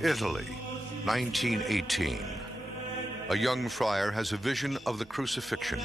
Italy, 1918. A young friar has a vision of the crucifixion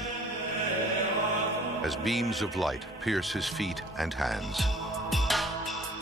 as beams of light pierce his feet and hands.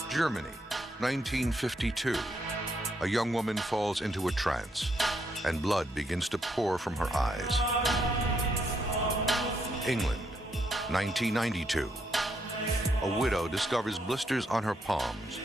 Germany, 1952. A young woman falls into a trance and blood begins to pour from her eyes. England, 1992. A widow discovers blisters on her palms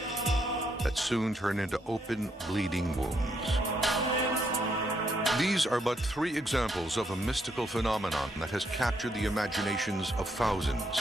that soon turn into open, bleeding wounds. These are but three examples of a mystical phenomenon that has captured the imaginations of thousands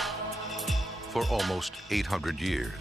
for almost 800 years.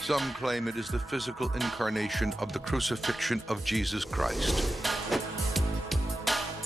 Some claim it is the physical incarnation of the crucifixion of Jesus Christ.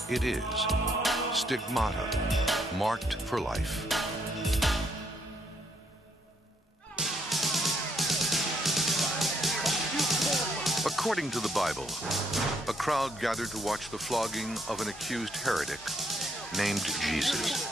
It is stigmata, marked for life. According to the Bible, a crowd gathered to watch the flogging of an accused heretic named Jesus.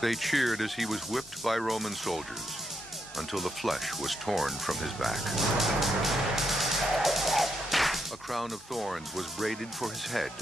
They cheered as he was whipped by Roman soldiers until the flesh was torn from his back. A crown of thorns was braided for his head,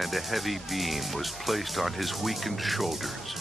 and a heavy beam was placed on his weakened shoulders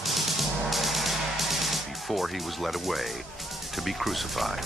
before he was led away to be crucified.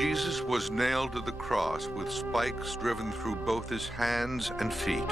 Jesus was nailed to the cross with spikes driven through both his hands and feet.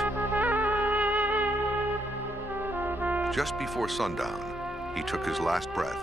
Just before sundown, he took his last breath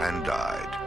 and died.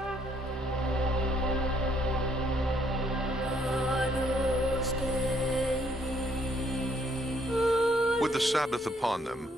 With the Sabbath upon them,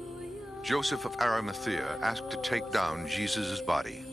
Joseph of Arimathea asked to take down Jesus' body.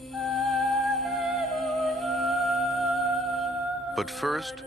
But first,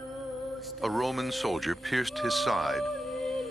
a Roman soldier pierced his side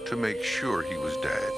to make sure he was dead.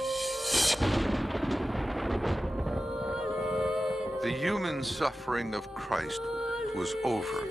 The human suffering of Christ was over.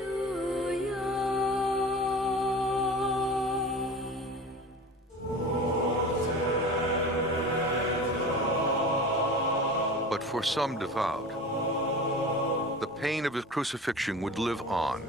But for some devout, the pain of his crucifixion would live on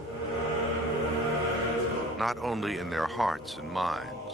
not only in their hearts and minds,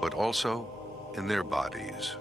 but also in their bodies.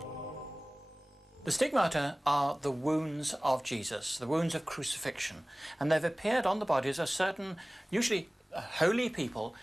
The stigmata are the wounds of Jesus, the wounds of crucifixion, and they've appeared on the bodies of certain, usually holy people,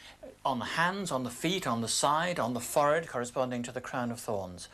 on the hands, on the feet, on the side, on the forehead, corresponding to the crown of thorns.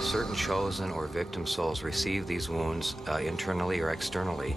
Certain chosen or victim souls receive these wounds uh, internally or externally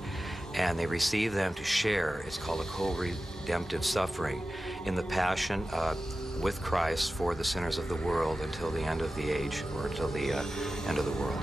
and they receive them to share. It's called a co-redemptive suffering in the passion uh, with Christ for the sinners of the world until the end of the age or until the uh, end of the world.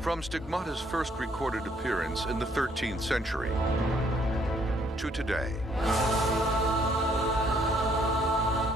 From Stigmata's first recorded appearance in the 13th century to today,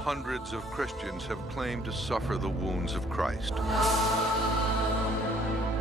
hundreds of Christians have claimed to suffer the wounds of Christ,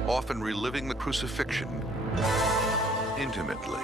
often reliving the crucifixion intimately.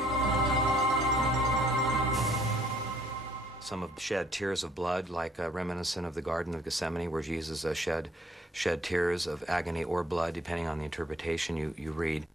Some have shed tears of blood, like uh, reminiscent of the Garden of Gethsemane, where Jesus uh, shed, shed tears of agony or blood, depending on the interpretation you, you read.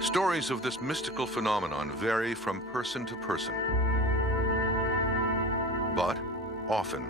Stories of this mystical phenomenon vary from person to person. But often,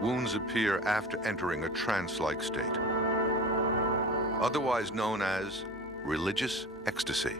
wounds appear after entering a trance-like state, otherwise known as religious ecstasy.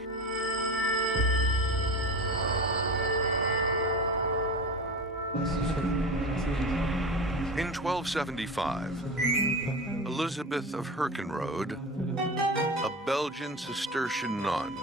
In 1275, Elizabeth of Herkenrode, a Belgian Cistercian nun,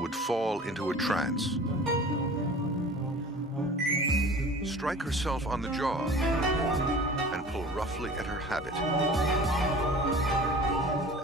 would fall into a trance strike herself on the jaw and pull roughly at her habit,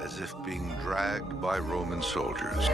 as if being dragged by Roman soldiers.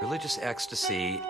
Religious ecstasy,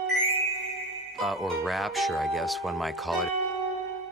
uh, or rapture, I guess one might call it,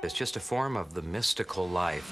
is just a form of the mystical life.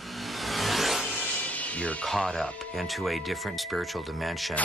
you're caught up into a different spiritual dimension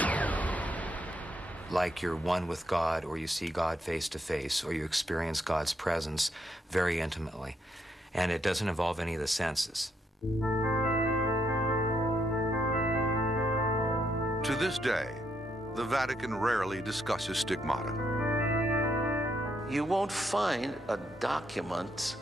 like you're one with God, or you see God face to face, or you experience God's presence very intimately. And it doesn't involve any of the senses. To this day, the Vatican rarely discusses stigmata. You won't find a document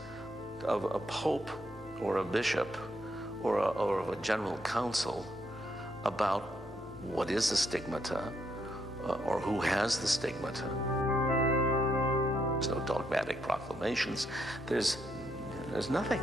of a pope or a bishop or, a, or of a general council about what is the stigmata uh, or who has the stigmata. There's no dogmatic proclamations. There's, there's nothing.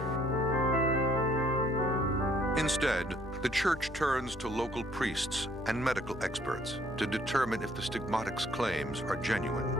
Instead, the church turns to local priests and medical experts to determine if the stigmatic's claims are genuine.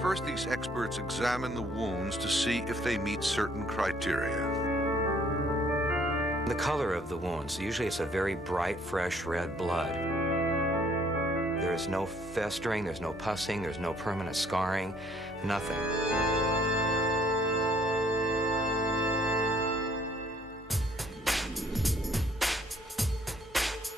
First, these experts examine the wounds to see if they meet certain criteria. The color of the wounds, usually it's a very bright, fresh red blood. There's no festering, there's no pussing, there's no permanent scarring, nothing.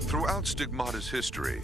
Throughout Stigmata's history,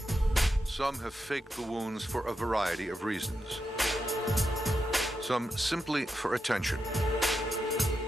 some have faked the wounds for a variety of reasons. Some simply for attention,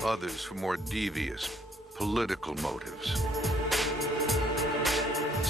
others for more devious political motives.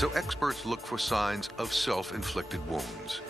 So experts look for signs of self-inflicted wounds.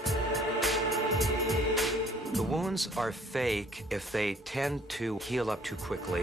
The wounds are fake if they tend to heal up too quickly.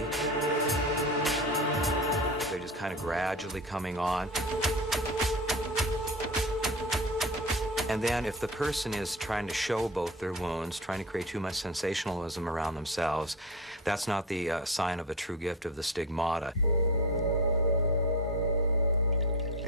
They're just kind of gradually coming on. And then if the person is trying to show both their wounds, trying to create too much sensationalism around themselves, that's not the uh, sign of a true gift of the stigmata.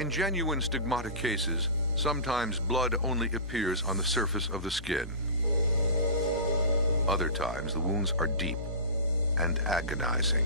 In genuine stigmata cases, sometimes blood only appears on the surface of the skin. Other times, the wounds are deep and agonizing.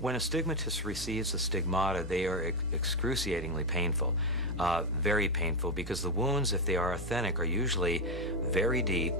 When a stigmatist receives a stigmata, they are ex excruciatingly painful, uh, very painful, because the wounds, if they are authentic, are usually very deep,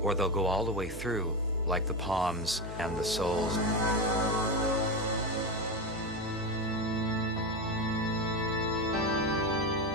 or they'll go all the way through, like the palms and the soles.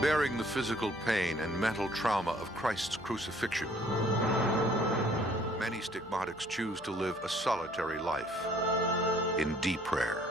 Bearing the physical pain and mental trauma of Christ's crucifixion, many stigmatics choose to live a solitary life in deep prayer.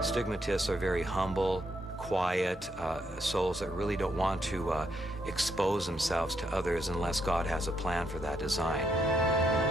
Stigmatists are very humble, quiet uh, souls that really don't want to uh, expose themselves to others unless God has a plan for that design.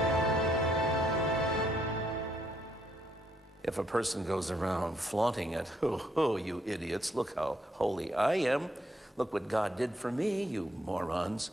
If a person goes around flaunting it, oh, oh, you idiots, look how holy I am. Look what God did for me, you morons.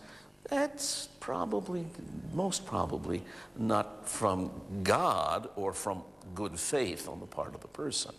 That's probably, most probably, not from God or from good faith on the part of the person.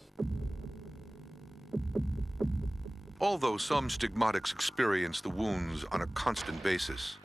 Although some stigmatics experience the wounds on a constant basis,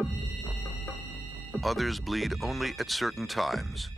others bleed only at certain times,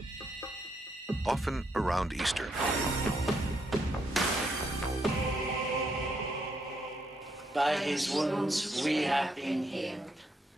often around Easter. By his wounds we have been healed.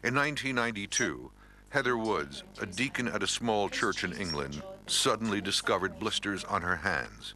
In 1992, Heather Woods, a deacon at a small church in England, suddenly discovered blisters on her hands.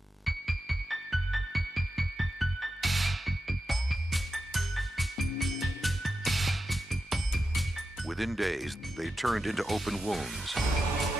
Within days, they turned into open wounds.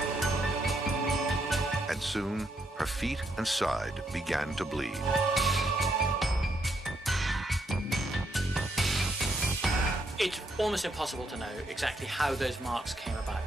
And soon, her feet and side began to bleed. It's almost impossible to know exactly how those marks came about.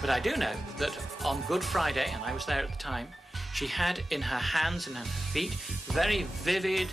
But I do know that on Good Friday, and I was there at the time, she had in her hands and her feet very vivid,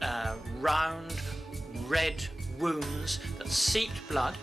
uh, round, red wounds that seeped blood.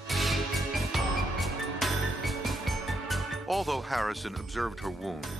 Although Harrison observed her wounds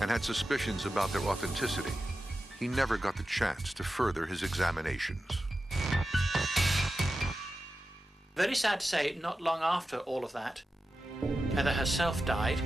and had suspicions about their authenticity, he never got the chance to further his examinations. Very sad to say, not long after all of that, Heather herself died.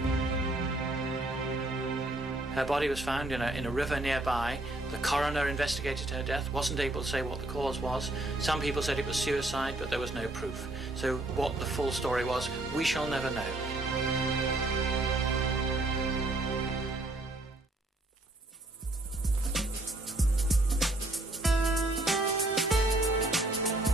Her body was found in a, in a river nearby. The coroner investigated her death, wasn't able to say what the cause was. Some people said it was suicide, but there was no proof. So what the full story was, we shall never know.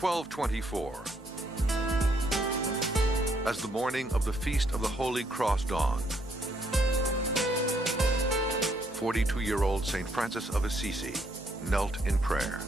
1224, as the morning of the Feast of the Holy Cross dawned, 42-year-old St. Francis of Assisi knelt in prayer,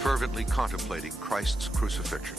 fervently contemplating Christ's crucifixion.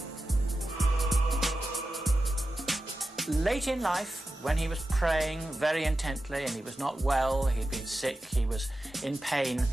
Late in life, when he was praying very intently and he was not well, he had been sick, he was in pain,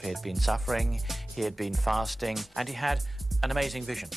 he had been suffering, he had been fasting, and he had an amazing vision.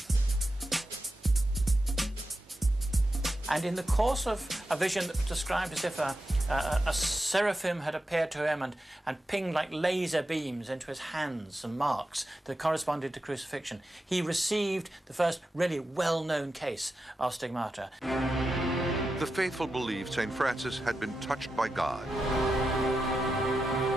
And in the course of a vision that was described as if a, a, a, seraphim had appeared to him and, and pinged like laser beams into his hands and marks that corresponded to crucifixion, he received the first really well-known case of stigmata. The faithful believed St. Francis had been touched by God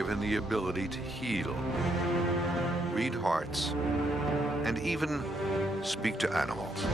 given the ability to heal, read hearts, and even speak to animals.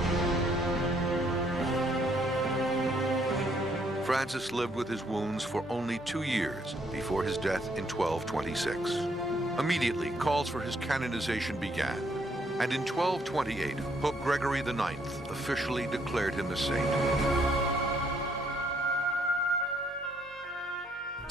Francis lived with his wounds for only two years before his death in 1226. Immediately, calls for his canonization began, and in 1228, Pope Gregory IX officially declared him a saint.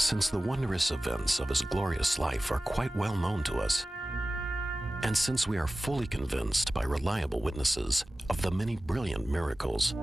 Since the wondrous events of his glorious life are quite well known to us, and since we are fully convinced by reliable witnesses of the many brilliant miracles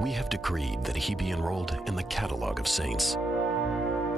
we have decreed that he be enrolled in the catalog of saints,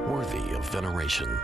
worthy of veneration.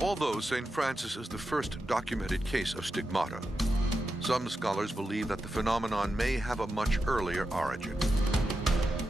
Although St. Francis is the first documented case of stigmata, some scholars believe that the phenomenon may have a much earlier origin.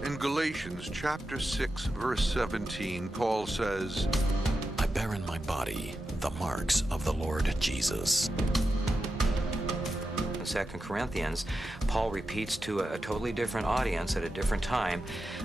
In Galatians chapter 6, verse 17, Paul says, I bear in my body the marks of the Lord Jesus. In 2 Corinthians, Paul repeats to a, a, totally different audience at a different time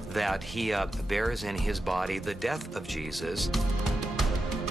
that he uh, bears in his body the death of Jesus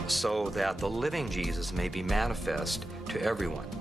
so that the living Jesus may be manifest to everyone.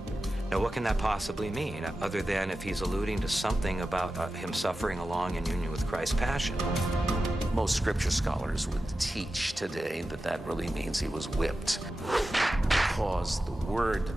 Now, what can that possibly mean, other than if he's alluding to something about uh, him suffering along in union with Christ's passion? Most scripture scholars would teach today that that really means he was whipped. Because the word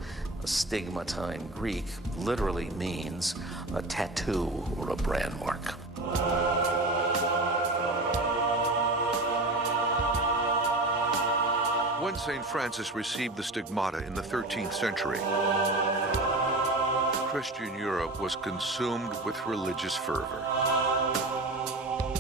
stigmata in Greek literally means a tattoo or a brand mark. When St. Francis received the stigmata in the 13th century, Christian Europe was consumed with religious fervor.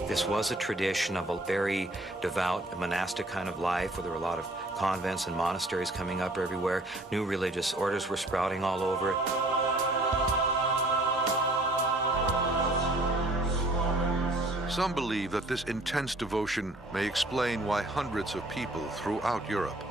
This was a tradition of a very devout monastic kind of life where there were a lot of convents and monasteries coming up everywhere. New religious orders were sprouting all over. Some believe that this intense devotion may explain why hundreds of people throughout Europe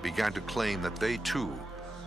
began to claim that they too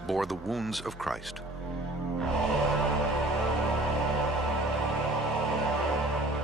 bore the wounds of Christ.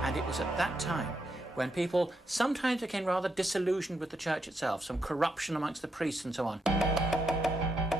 And it was at that time when people sometimes became rather disillusioned with the church itself, some corruption amongst the priests and so on.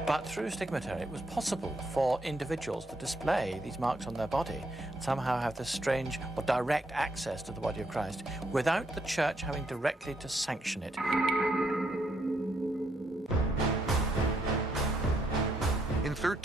But through stigmata, it was possible for individuals to display these marks on their body, somehow have this strange or direct access to the body of Christ, without the church having directly to sanction it.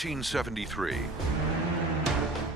In 1373,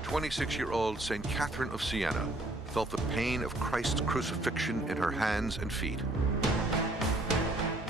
26-year-old St. Catherine of Siena felt the pain of Christ's crucifixion in her hands and feet,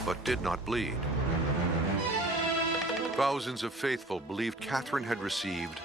but did not bleed. Thousands of faithful believed Catherine had received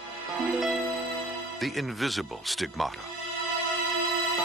the invisible stigmata.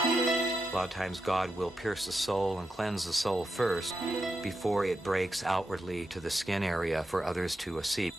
A lot of times God will pierce the soul and cleanse the soul first before it breaks outwardly to the skin area for others to see.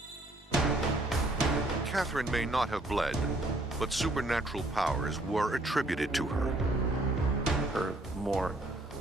Catherine may not have bled, but supernatural powers were attributed to her. Her more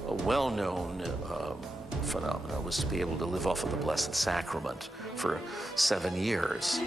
well-known um, phenomena was to be able to live off of the Blessed Sacrament for seven years.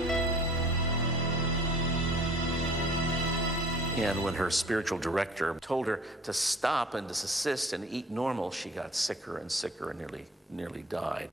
And when her spiritual director told her to stop and desist and eat normal, she got sicker and sicker and nearly, nearly died.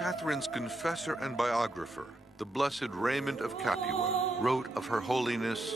Catherine's confessor and biographer, the Blessed Raymond of Capua, wrote of her holiness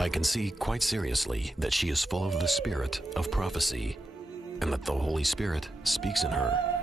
I can see quite seriously that she is full of the spirit of prophecy and that the Holy Spirit speaks in her.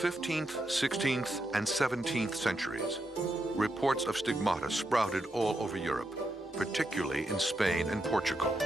15th, 16th, and 17th centuries, reports of stigmata sprouted all over Europe, particularly in Spain and Portugal.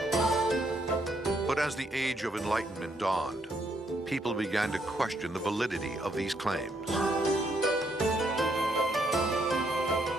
But as the age of enlightenment dawned, people began to question the validity of these claims.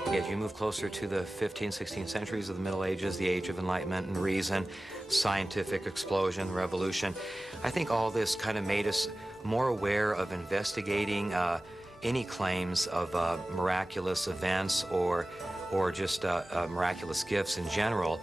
As you move closer to the 15th, 16th centuries of the Middle Ages, the age of enlightenment and reason, scientific explosion, revolution, I think all this kind of made us more aware of investigating uh, any claims of uh, miraculous events or, or just uh, uh miraculous gifts in general.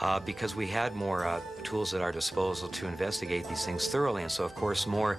Uh, because we had more tools at our disposal to investigate these things thoroughly. And so, of course, more,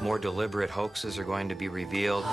more deliberate hoaxes are going to be revealed.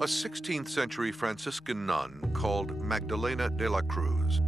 A 16th century Franciscan nun called Magdalena de la Cruz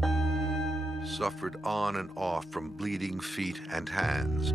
suffered on and off from bleeding feet and hands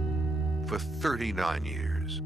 for 39 years.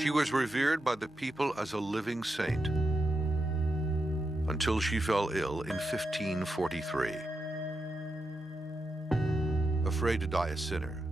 She was revered by the people as a living saint until she fell ill in 1543. Afraid to die a sinner,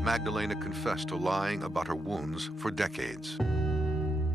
Magdalena confessed to lying about her wounds for decades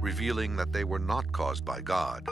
revealing that they were not caused by God,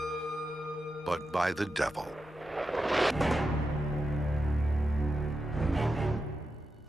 but by the devil.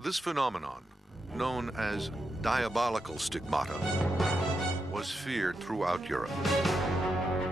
This phenomenon, known as diabolical stigmata, was feared throughout Europe.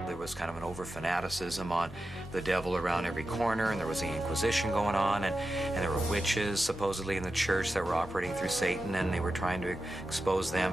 There was kind of an over fanaticism on the devil around every corner, and there was the Inquisition going on, and, and there were witches supposedly in the church that were operating through Satan, and they were trying to expose them.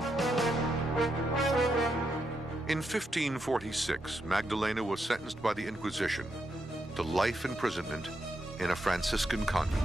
In 1546, Magdalena was sentenced by the Inquisition to life imprisonment in a Franciscan convent.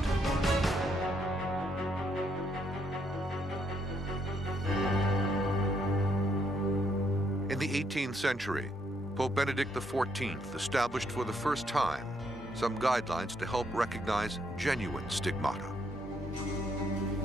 In the 18th century, Pope Benedict XIV established for the first time some guidelines to help recognize genuine stigmata.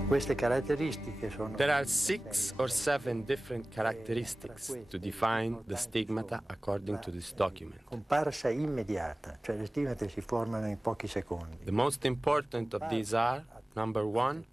There are six or seven different characteristics to define the stigmata according to this document. The most important of these are, number one,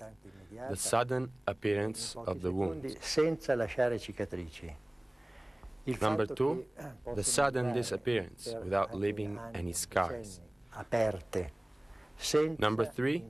the sudden appearance of the wound. Number two, the sudden disappearance without leaving any scars. Number three,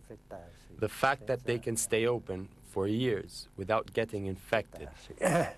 the fact that they can stay open for years without getting infected.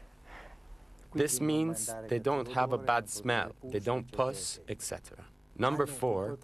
This means they don't have a bad smell, they don't pus, etc. Number four,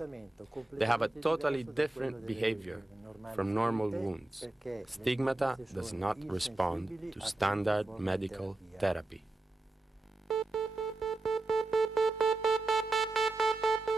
they have a totally different behavior from normal wounds. Stigmata does not respond to standard medical therapy.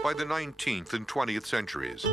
By the 19th and 20th centuries,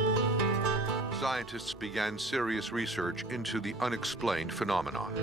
scientists began serious research into the unexplained phenomenon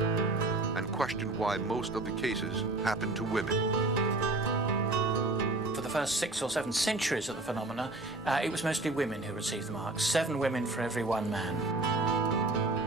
and questioned why most of the cases happened to women. For the first six or seven centuries of the phenomena, uh, it was mostly women who received the mark, seven women for every one man.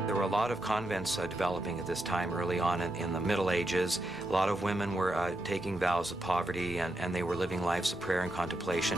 There were a lot of convents uh, developing at this time early on in, in, the Middle Ages. A lot of women were uh, taking vows of poverty and, and they were living lives of prayer and contemplation.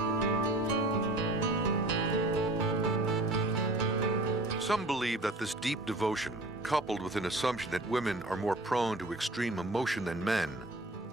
Some believe that this deep devotion, coupled with an assumption that women are more prone to extreme emotion than men,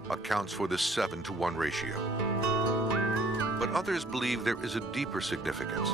accounts for this 7 to 1 ratio. But others believe there is a deeper significance.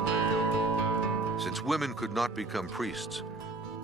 Since women could not become priests,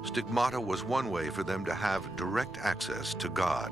stigmata was one way for them to have direct access to God.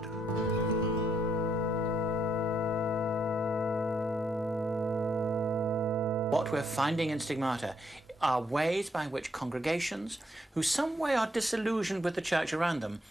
What we're finding in stigmata are ways by which congregations, who some way are disillusioned with the church around them,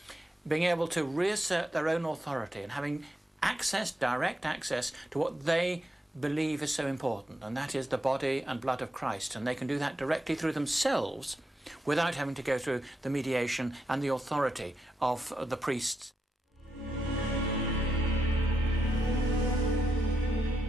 being able to reassert their own authority and having access, direct access to what they believe is so important, and that is the body and blood of Christ. And they can do that directly through themselves without having to go through the mediation and the authority of the priests.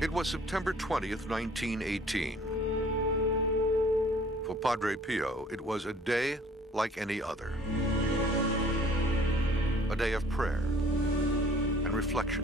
It was September 20th, 1918. For Padre Pio, it was a day like any other. A day of prayer and reflection.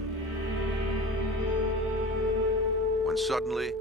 When suddenly,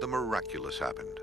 the miraculous happened.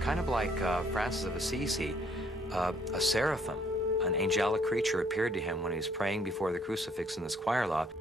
Kind of like uh, Francis of Assisi, uh, a seraphim, an angelic creature appeared to him when he was praying before the crucifix in this choir loft.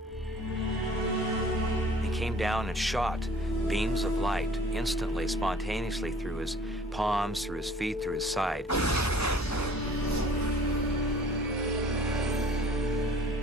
He came down and shot beams of light instantly, spontaneously through his palms, through his feet, through his side.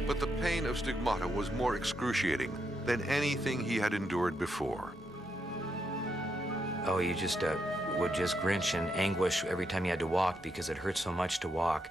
But the pain of stigmata was more excruciating than anything he had endured before. Oh, you just uh, would just grinch in anguish every time you had to walk because it hurt so much to walk.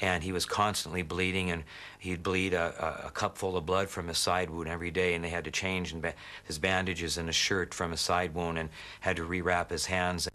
And he was constantly bleeding, and he'd bleed a, a, a cup full of blood from his side wound every day, and they had to change ba his bandages and his shirt from his side wound and had to rewrap his hands.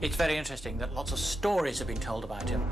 It's very interesting that lots of stories have been told about him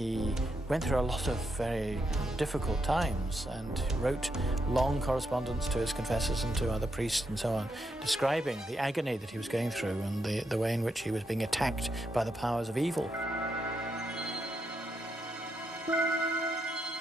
he went through a lot of very difficult times and wrote long correspondence to his confessors and to other priests and so on, describing the agony that he was going through and the, the way in which he was being attacked by the powers of evil.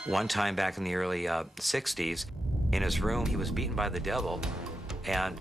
One time back in the early uh, 60s, in his room, he was beaten by the devil, and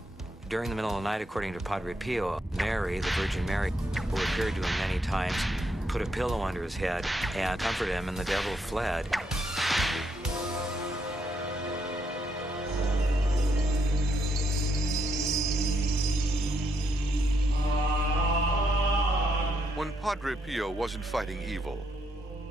during the middle of the night, according to Padre Pio, Mary, the Virgin Mary, who appeared to him many times, put a pillow under his head and comforted him, and the devil fled. When Padre Pio wasn't fighting evil,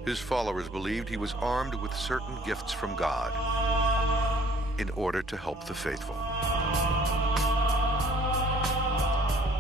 his followers believed he was armed with certain gifts from God in order to help the faithful.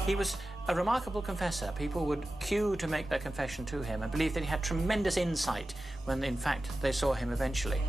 He was a remarkable confessor. People would queue to make their confession to him and believe that he had tremendous insight when, in fact, they saw him eventually.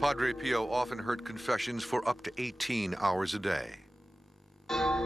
Padre Pio often heard confessions for up to 18 hours a day.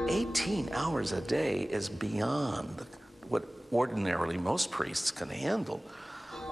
18 hours a day is beyond what ordinarily most priests can handle.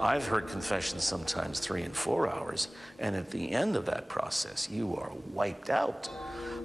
I've heard confessions sometimes three and four hours, and at the end of that process, you are wiped out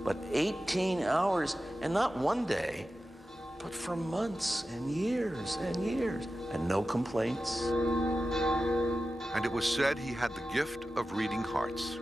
but 18 hours, and not one day, but for months and years and years, and no complaints. And it was said he had the gift of reading hearts.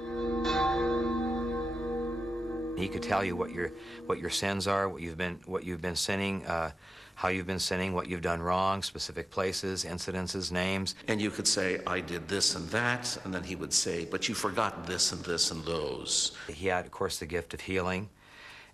He could tell you what your what your sins are, what you've been what you've been sinning. Uh, how you've been sinning, what you've done wrong, specific places, incidences, names. And you could say, I did this and that, and then he would say, but you forgot this and this and those. He had, of course, the gift of healing,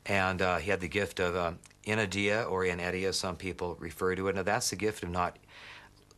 and uh, he had the gift of uh, inadia or inedia, some people refer to it. Now, that's the gift of not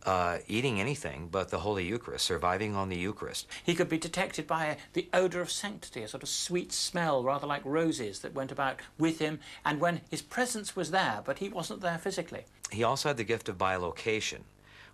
uh, eating anything but the Holy Eucharist, surviving on the Eucharist. He could be detected by the odour of sanctity, a sort of sweet smell, rather like roses, that went about with him, and when his presence was there, but he wasn't there physically. He also had the gift of bilocation,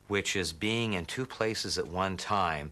which is being in two places at one time.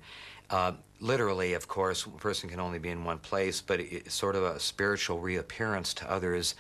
Uh, literally, of course, a person can only be in one place, but it's sort of a spiritual reappearance to others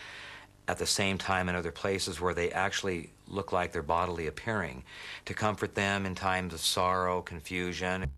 at the same time in other places where they actually look like they're bodily appearing, to comfort them in times of sorrow, confusion.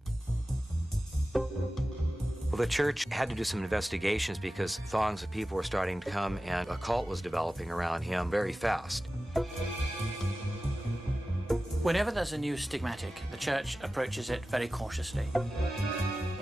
Well, the church had to do some investigations because throngs of people were starting to come and a cult was developing around him very fast. Whenever there's a new stigmatic, the church approaches it very cautiously.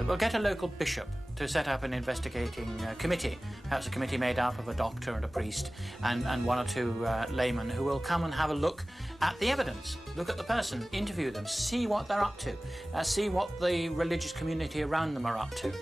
We'll get a local bishop to set up an investigating uh, committee, perhaps a committee made up of a doctor and a priest and, and one or two uh, laymen who will come and have a look at the evidence, look at the person, interview them, see what they're up to, uh, see what the religious community around them are up to,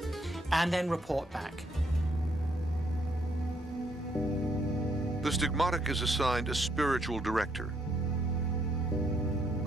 and then report back. The stigmatic is assigned a spiritual director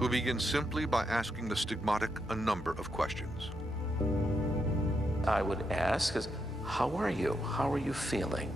who begins simply by asking the stigmatic a number of questions. I would ask is, how are you? How are you feeling?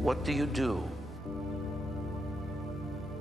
What do you do?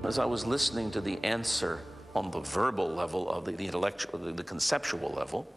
As I was listening to the answer on the verbal level of the, the intellectual, the, the conceptual level,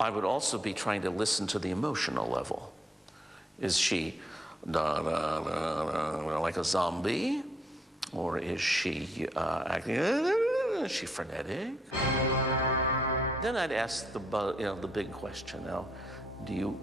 I would also be trying to listen to the emotional level. Is she da, da, da, like a zombie? Or is she uh, acting well, is she frenetic? Then I'd ask the, you know, the big question now, do you,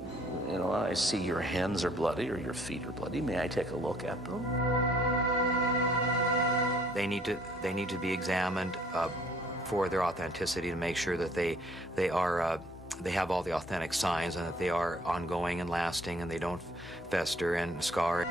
you know, I see your hands are bloody or your feet are bloody. May I take a look at them? They need to, they need to be examined uh, for their authenticity to make sure that they, they are, uh, they have all the authentic signs and that they are ongoing and lasting and they don't fester and scar.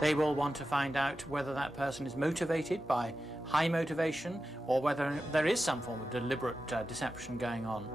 They will want to find out whether that person is motivated by high motivation or whether there is some form of deliberate uh, deception going on.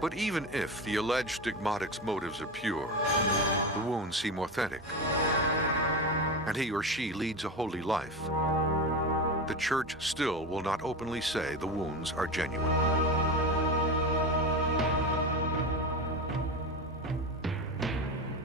But even if the alleged stigmatic's motives are pure, the wounds seem authentic, and he or she leads a holy life, the church still will not openly say the wounds are genuine.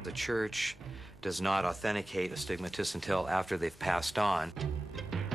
The church does not authenticate a stigmatist until after they've passed on.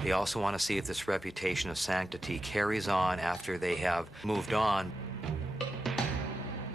They also want to see if this reputation of sanctity carries on after they have moved on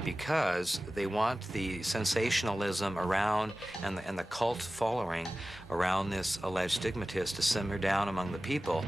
because they want the sensationalism around and the, and the cult following around this alleged stigmatist to simmer down among the people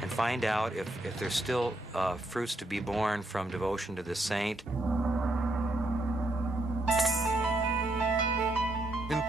and find out if, if there's still uh, fruits to be born from devotion to the saint.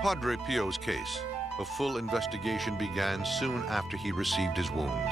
Padre Pio's case, a full investigation began soon after he received his wounds.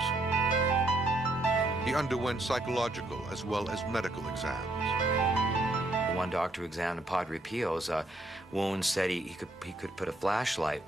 He underwent psychological as well as medical exams. One doctor examined Padre Pio's uh, wounds said he, he, could, he could put a flashlight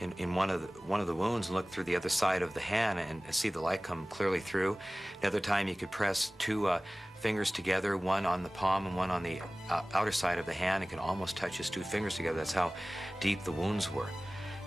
in, in one, of the, one of the wounds and look through the other side of the hand and, and see the light come clearly through. Another time, he could press two uh, fingers together, one on the palm and one on the uh, outer side of the hand, and can almost touch his two fingers together. That's how deep the wounds were.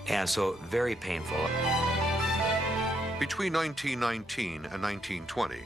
And so, very painful. Between 1919 and 1920,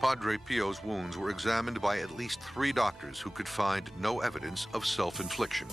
Padre Pio's wounds were examined by at least three doctors who could find no evidence of self-infliction.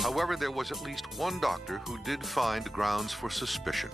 However, there was at least one doctor who did find grounds for suspicion.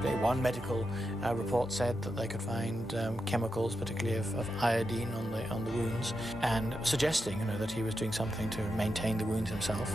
One medical uh, report said that they could find um, chemicals, particularly of, of, iodine, on the on the wounds, and suggesting, you know, that he was doing something to maintain the wounds himself.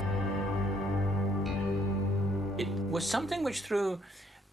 It was something which threw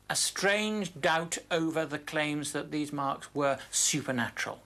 a strange doubt over the claims that these marks were supernatural.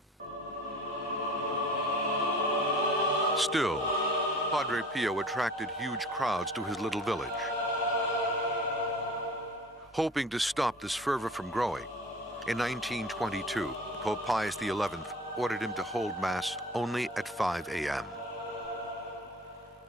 Still, Padre Pio attracted huge crowds to his little village. Hoping to stop this fervor from growing, in 1922, Pope Pius XI ordered him to hold Mass only at 5 a.m.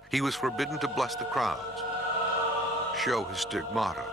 He was forbidden to bless the crowds, show his stigmata,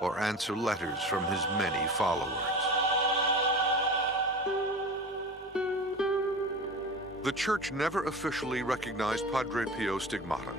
or answer letters from his many followers. The church never officially recognized Padre Pio's stigmata,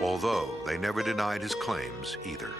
although they never denied his claims either.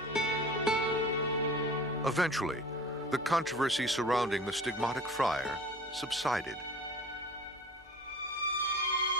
Eventually, the controversy surrounding the stigmatic friar subsided.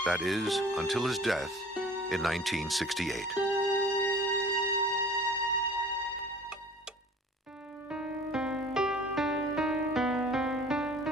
That is, until his death in 1968.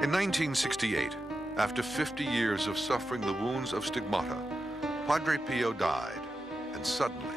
In 1968, after 50 years of suffering the wounds of stigmata, Padre Pio died, and suddenly,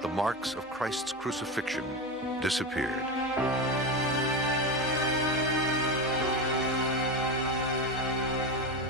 the marks of Christ's crucifixion disappeared.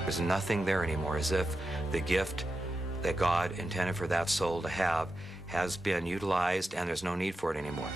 There's nothing there anymore, as if the gift that God intended for that soul to have has been utilized and there's no need for it anymore.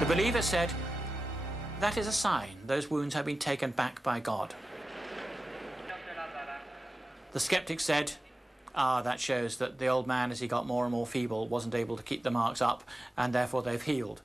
The believer said, that is a sign. Those wounds have been taken back by God. The skeptic said, ah, that shows that the old man, as he got more and more feeble, wasn't able to keep the marks up, and therefore they've healed.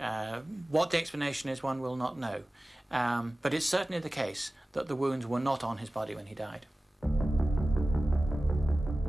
Uh, what the explanation is, one will not know. Um, but it's certainly the case that the wounds were not on his body when he died.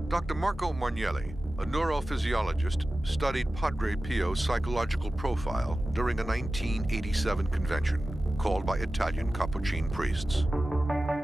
Dr. Marco Margnelli, a neurophysiologist, studied Padre Pio's psychological profile during a 1987 convention called by Italian Capuchin priests.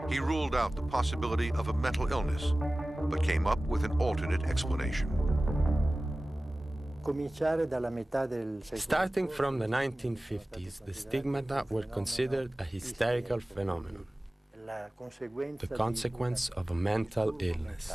He ruled out the possibility of a mental illness, but came up with an alternate explanation. Starting from the 1950s, the stigmata were considered a hysterical phenomenon, the consequence of a mental illness.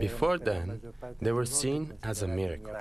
Before then, they were seen as a miracle,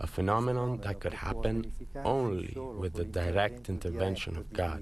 a phenomenon that could happen only with the direct intervention of God.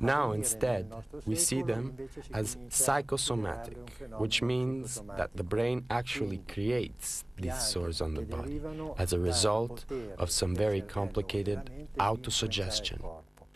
Now, instead, we see them as psychosomatic, which means that the brain actually creates these sores on the body as a result of some very complicated autosuggestion.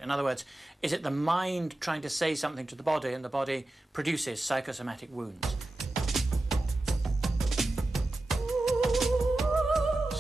In other words, is it the mind trying to say something to the body and the body produces psychosomatic wounds?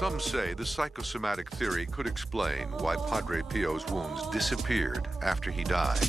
Some say the psychosomatic theory could explain why Padre Pio's wounds disappeared after he died.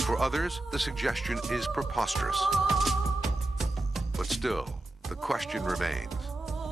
For others, the suggestion is preposterous. But still, the question remains,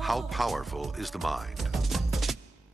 how powerful is the mind?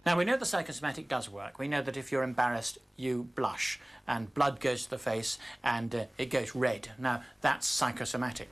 Now, we know the psychosomatic does work. We know that if you're embarrassed, you blush, and blood goes to the face, and uh, it goes red. Now, that's psychosomatic.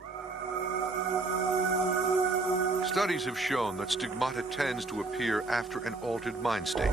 Studies have shown that stigmata tends to appear after an altered mind state,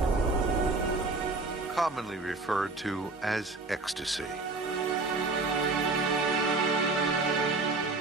commonly referred to as ecstasy.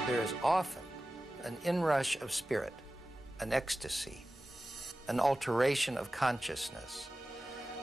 There is often an inrush of spirit, an ecstasy, an alteration of consciousness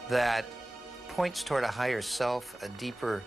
that points toward a higher self, a deeper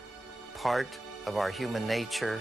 part of our human nature.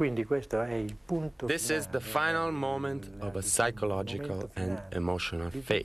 This is the final moment of a psychological and emotional phase.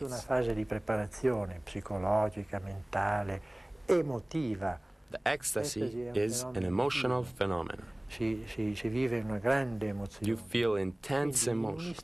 The ecstasy is an emotional phenomenon. Si, si, si vive una grande emozione. You feel intense emotion.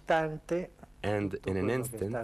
And in an instant,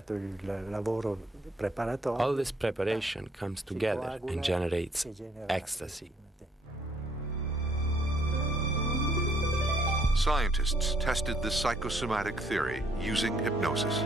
all this preparation comes together and generates ecstasy. Scientists tested the psychosomatic theory using hypnosis.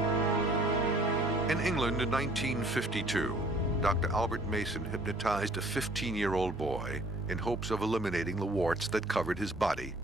In England in 1952, Dr. Albert Mason hypnotized a 15-year-old boy in hopes of eliminating the warts that covered his body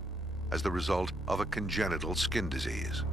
as the result of a congenital skin disease.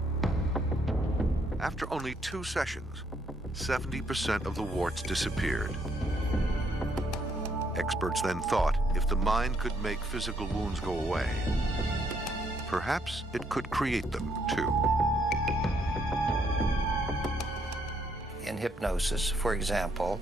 After only two sessions, 70% of the warts disappeared. Experts then thought if the mind could make physical wounds go away, perhaps it could create them too. In hypnosis, for example,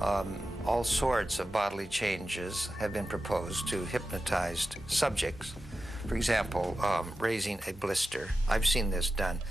um, all sorts of bodily changes have been proposed to hypnotized subjects. For example, um, raising a blister. I've seen this done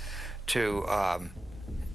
to um,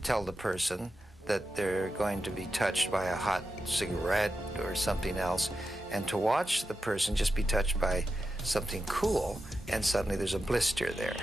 tell the person that they're going to be touched by a hot cigarette or something else, and to watch the person just be touched by something cool, and suddenly there's a blister there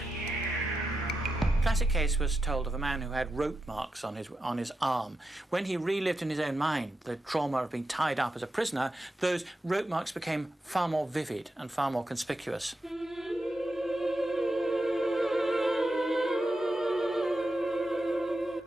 classic case was told of a man who had rope marks on his, on his arm. When he relived in his own mind the trauma of being tied up as a prisoner, those rope marks became far more vivid and far more conspicuous.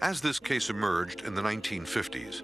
As this case emerged in the 1950s,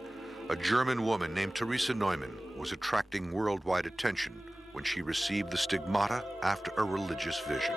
a German woman named Theresa Neumann was attracting worldwide attention when she received the stigmata after a religious vision.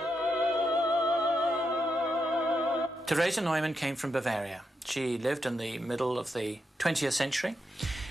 Theresa Neumann came from Bavaria. She lived in the middle of the 20th century.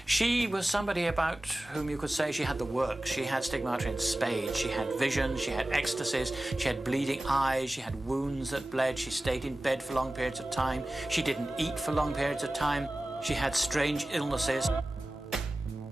She was somebody about whom you could say she had the works. She had stigmata in spades. She had visions, she had ecstasies, she had bleeding eyes, she had wounds that bled, she stayed in bed for long periods of time, she didn't eat for long periods of time, she had strange illnesses.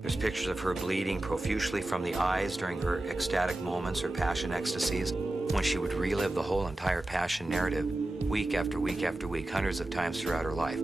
There's pictures of her bleeding profusely from the eyes during her ecstatic moments her passion ecstasies, when she would relive the whole entire passion narrative week after week after week, hundreds of times throughout her life.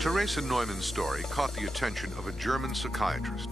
Teresa Neumann's story caught the attention of a German psychiatrist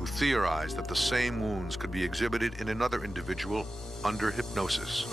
who theorized that the same wounds could be exhibited in another individual under hypnosis.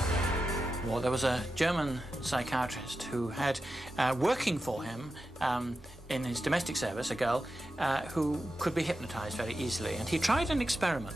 Well, there was a German psychiatrist who had uh, working for him um, in his domestic service, a girl uh, who could be hypnotized very easily. And he tried an experiment.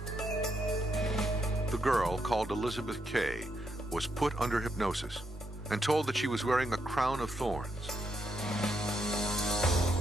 The girl, called Elizabeth Kay, was put under hypnosis and told that she was wearing a crown of thorns.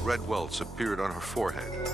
Red welts appeared on her forehead.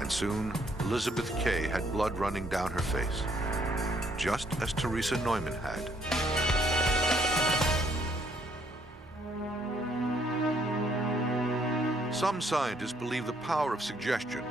And soon, Elizabeth Kay had blood running down her face, just as Theresa Neumann had. Some scientists believe the power of suggestion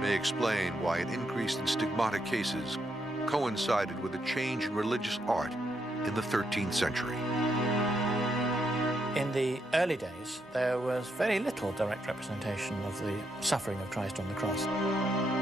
may explain why an increase in stigmata cases coincided with a change in religious art in the 13th century. In the early days, there was very little direct representation of the suffering of Christ on the cross.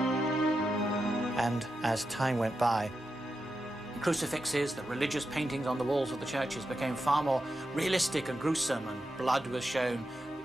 And as time went by, crucifixes, the religious paintings on the walls of the churches became far more realistic and gruesome, and blood was shown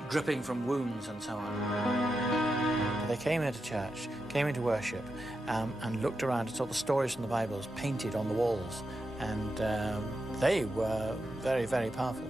dripping from wounds and so on. They came into church, came into worship, um, and looked around and saw the stories from the Bibles painted on the walls, and um, they were very, very powerful.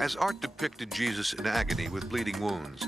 As art depicted Jesus in agony with bleeding wounds,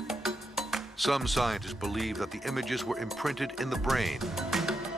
some scientists believe that the images were imprinted in the brain,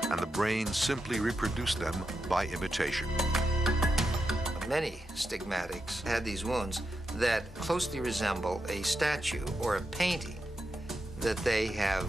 and the brain simply reproduced them by imitation. Many stigmatics had these wounds that closely resemble a statue or a painting that they have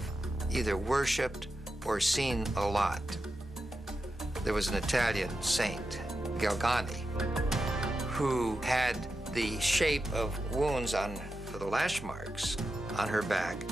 either worshipped or seen a lot. There was an Italian saint, Galgani, who had the shape of wounds on the lash marks on her back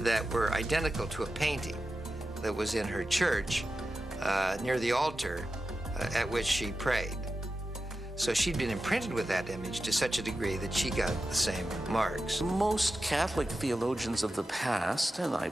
that were identical to a painting that was in her church uh, near the altar uh, at which she prayed. So she'd been imprinted with that image to such a degree that she got the same marks. Most Catholic theologians of the past, and I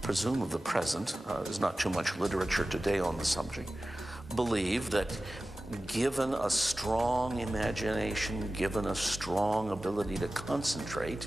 presume of the present, uh, there's not too much literature today on the subject, believe that given a strong imagination, given a strong ability to concentrate,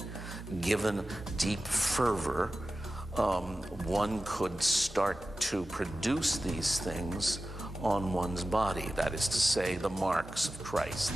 given deep fervor, um, one could start to produce these things on one's body, that is to say, the marks of Christ.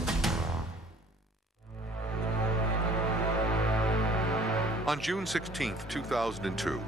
On June 16, 2002,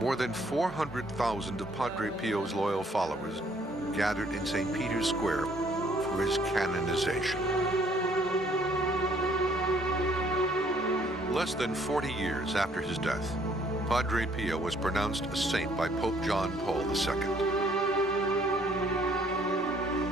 more than 400,000 of Padre Pio's loyal followers gathered in St. Peter's Square for his canonization. Less than 40 years after his death, Padre Pio was pronounced a saint by Pope John Paul II.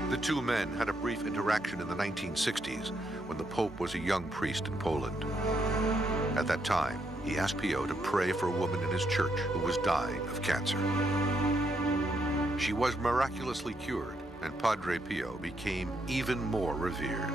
The two men had a brief interaction in the 1960s when the Pope was a young priest in Poland. At that time, he asked Pio to pray for a woman in his church who was dying of cancer. She was miraculously cured, and Padre Pio became even more revered.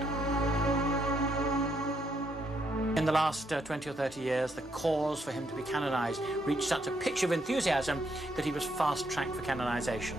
In the last uh, 20 or 30 years, the cause for him to be canonized reached such a pitch of enthusiasm that he was fast-tracked for canonization.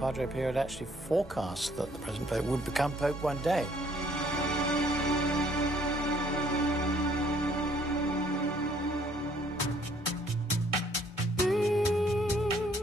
Padre Pio had actually forecast that the present Pope would become Pope one day.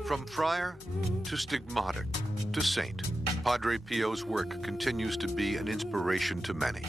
From friar to stigmatic to saint, Padre Pio's work continues to be an inspiration to many.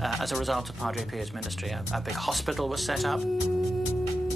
Uh, as a result of Padre Pio's ministry, a, a big hospital was set up.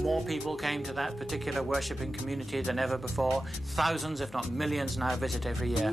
More people came to that particular worshipping community than ever before. Thousands, if not millions, now visit every year.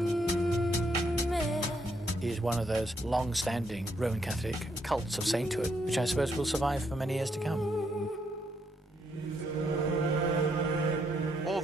He's one of those long-standing Roman Catholic cults of sainthood, which I suppose will survive for many years to come.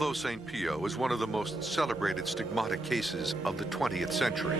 Although St. Pio is one of the most celebrated stigmatic cases of the 20th century,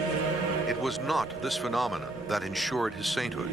it was not this phenomenon that ensured his sainthood.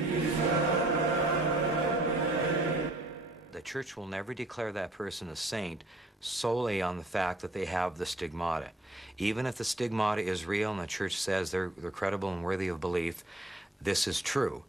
The church will never declare that person a saint solely on the fact that they have the stigmata. Even if the stigmata is real and the church says they're, they're credible and worthy of belief, this is true.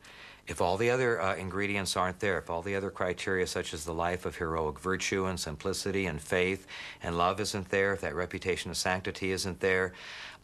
If all the other uh, ingredients aren't there, if all the other criteria, such as the life of heroic virtue and simplicity and faith and love, isn't there, if that reputation of sanctity isn't there,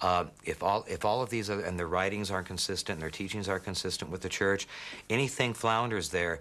uh, if all if all of these are, and their writings aren't consistent, and their teachings aren't consistent with the church, anything flounders there.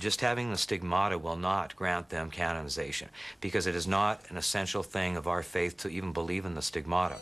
Just having the stigmata will not grant them canonization because it is not an essential thing of our faith to even believe in the stigmata.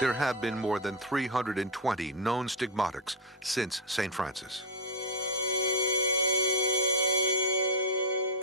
There have been more than 320 known stigmatics since St. Francis.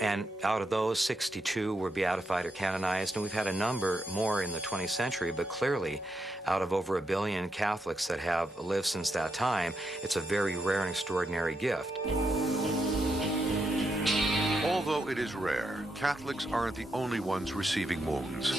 And out of those, 62 were beatified or canonized, and we've had a number more in the 20th century, but clearly, out of over a billion Catholics that have lived since that time, it's a very rare and extraordinary gift. Although it is rare, Catholics aren't the only ones receiving wounds.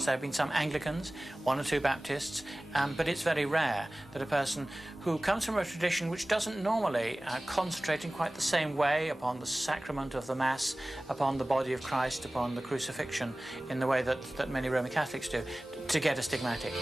Lutherans, there have been some Anglicans, one or two Baptists, um, but it's very rare that a person who comes from a tradition which doesn't normally uh, concentrate in quite the same way upon the sacrament of the Mass, upon the body of Christ, upon the crucifixion, in the way that, that many Roman Catholics do, to get a stigmatic.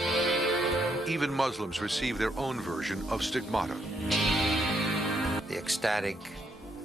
Even Muslims receive their own version of stigmata. The ecstatic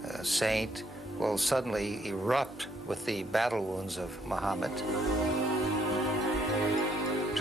uh, saint will suddenly erupt with the battle wounds of Muhammad.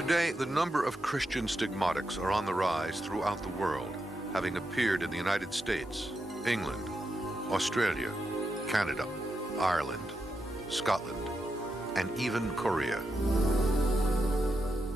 Today, the number of Christian stigmatics are on the rise throughout the world, having appeared in the United States, England, Australia, Canada, Ireland, Scotland, and even Korea.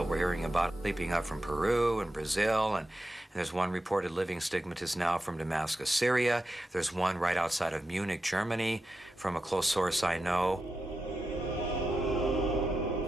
We're hearing about leaping up from Peru and Brazil, and there's one reported living stigmatist now from Damascus, Syria. There's one right outside of Munich, Germany, from a close source I know.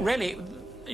Really,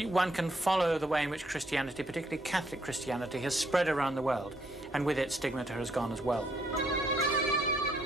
one can follow the way in which Christianity, particularly Catholic Christianity, has spread around the world, and with it, stigmata has gone as well.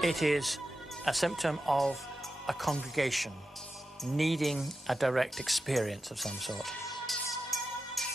It is a symptom of a congregation needing a direct experience of some sort.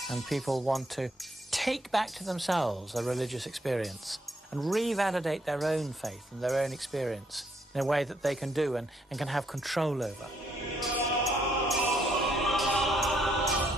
And people want to take back to themselves a religious experience and revalidate their own faith and their own experience in a way that they can do and, and can have control over.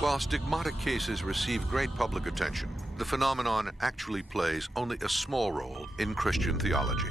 While stigmatic cases receive great public attention, the phenomenon actually plays only a small role in Christian theology.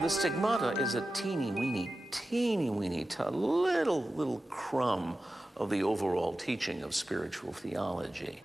The stigmata is a teeny weeny, teeny weeny, little, little crumb of the overall teaching of spiritual theology.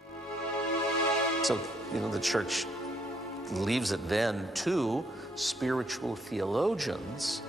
So, you know, the church leaves it then to spiritual theologians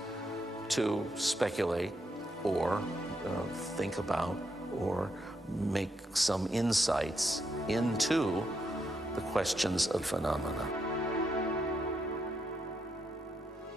to speculate or uh, think about or make some insights into the questions of phenomena.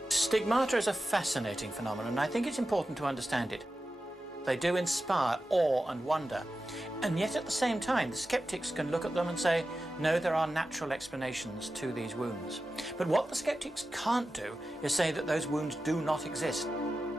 Stigmata is a fascinating phenomenon, and I think it's important to understand it. They do inspire awe and wonder, and yet at the same time, the skeptics can look at them and say, no, there are natural explanations to these wounds. But what the skeptics can't do is say that those wounds do not exist.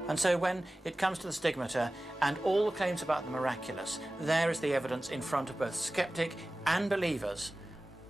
And so when it comes to the stigmata and all the claims about the miraculous, there is the evidence in front of both skeptic and believers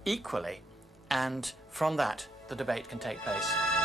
equally, and from that, the debate can take place.